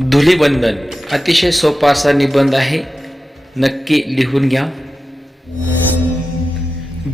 धुलीबंधन अतिशय सोपा असा निबंध आहे. नक्की लिहून घ्या.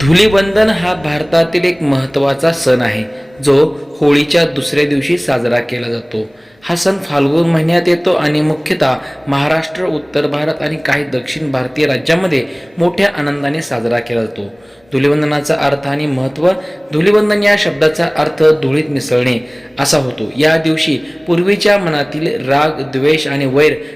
धुलीबंधन हा भारतातील एक महत्त्वाचा सण आहे जो होळीच्या दुसऱ्या दिवशी साजरा केला जातो. हा सण फाल्गुन महिन्यात येतो आणि मुख्यतः महाराष्ट्र उत्तर भारत आणि काही दक्षिण भारतीय राज्यामध्ये मोठ्या आनंदाने साजरा केला जातो. धुलीवंदनाचा अर्थ आणि महत्त्व धुलीवंदन या शब्दाचा अर्थ धुळीत मिसळणे असा होतो. या दिवशी पूर्वीच्या मनातील राग द्वेष आणि वैर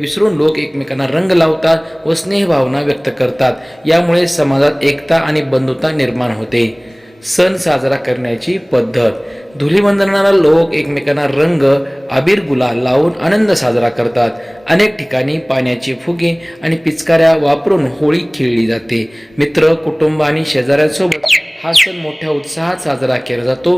विसरून लोक एकमेकांना रंग लावतात व स्नेहभावना व्यक्त करतात. यामुळे समाजात एकता आणि बंधुता निर्माण होते. सण साजरा करण्याची पद्धत. धुलीवंदनाला लोक एकमेकांना रंग अबीर गुलाल लावून आनंद साजरा करतात. अनेक ठिकाणी पाण्याचे फुगे आणि पिचकाऱ्या वापरून होळी खेळली जाते. मित्र कुटुंब आणि शेजाऱ्यांसोबत हा सण मोठ्या उत्साहात साजरा केला जातो.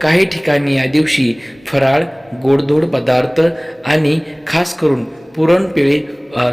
काही ठिकाणी या दिवशी फराळ गोडधोड पदार्थ आणि खास करून पुरणपेळी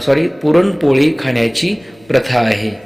सॉरी पुरणपोळी खाण्याची प्रथा आहे.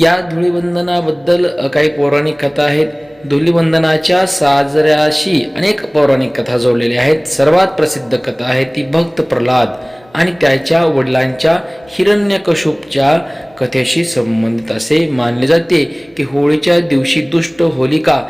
या धुळीवंदनाबद्दल काही पौराणिक कथा आहेत. धुलीवंदनाच्या साजऱ्याशी अनेक पौराणिक कथा जोडलेल्या आहेत. सर्वात प्रसिद्ध कथा आहे ती भक्त प्रल्हाद आणि त्याच्या वडिलांच्या हिरण्यकशुपच्या कथेशी संबंधित असे मानले जाते की होळीच्या दिवशी दुष्ट होलिका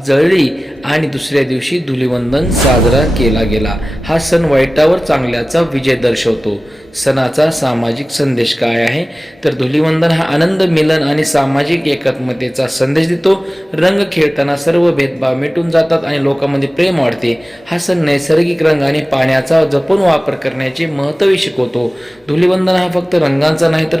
जळली आणि दुसऱ्या दिवशी धुलीवंदन साजरा केला गेला. हा सण वाईटावर चांगल्याचा विजय दर्शवतो. सणाचा सामाजिक संदेश काय आहे? तर धुलीवंदन हा आनंद मिलन आणि सामाजिक एकात्मतेचा संदेश देतो. रंग खेळताना सर्व भेदभाव मिटून जातात आणि लोकांमध्ये प्रेम वाढते. हा सण नैसर्गिक रंग आणि पाण्याचा जपून वापर करण्याचे महत्त्व शिकवतो. धुलीवंदन हा फक्त रंगांचा नाही तर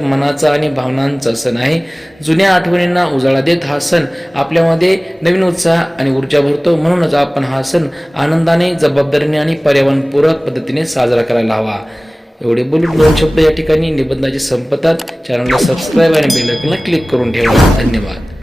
मनाचा आणि भावनांचा सण आहे. जुन्या आठवणींना उजाळा देत हा सण आपल्यामध्ये नवीन उत्साह आणि ऊर्जा भरतो. म्हणूनच आपण हा सण आनंदाने जबाबदारीने आणि पर्यावरणपूरक पद्धतीने साजरा करायला हवा. एवढे बोलून दोन शब्द या ठिकाणी निबंधाचे संपतात. चॅनलला सबस्क्राईब आणि बेल क्लिक करून ठेवा. धन्यवाद.